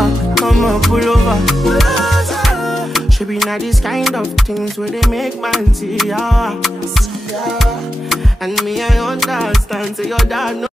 over, come on, pull over. Should be not these kind of things where they make man see ya. And me, I understand, so your dad know.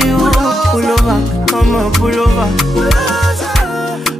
You pull over, come on, pull over.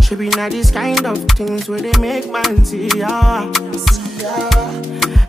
Should be not these kind of things where they make man see ya.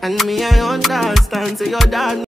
And me, I understand, so your dad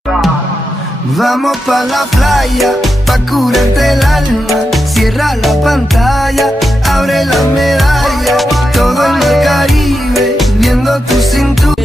Vamos pa la playa, pa curarte el alma. Cierra la pantalla, abre la medalla. Todo en el Caribe, viendo tu cintura.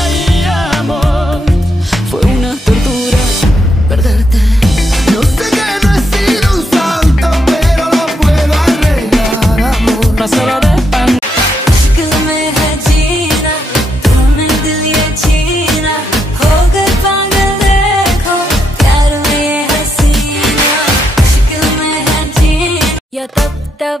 يا طبطب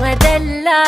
ودلع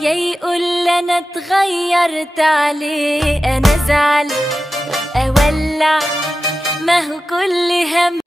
يا يقول أنا اتغيرت عليه. أنا ازعل اولع آه ما هو كل هم.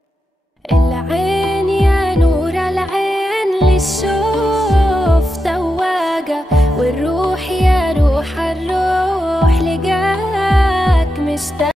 العين يا نور العين للشوف. تواجة والروح يا روح الروح لجاك مشتاق.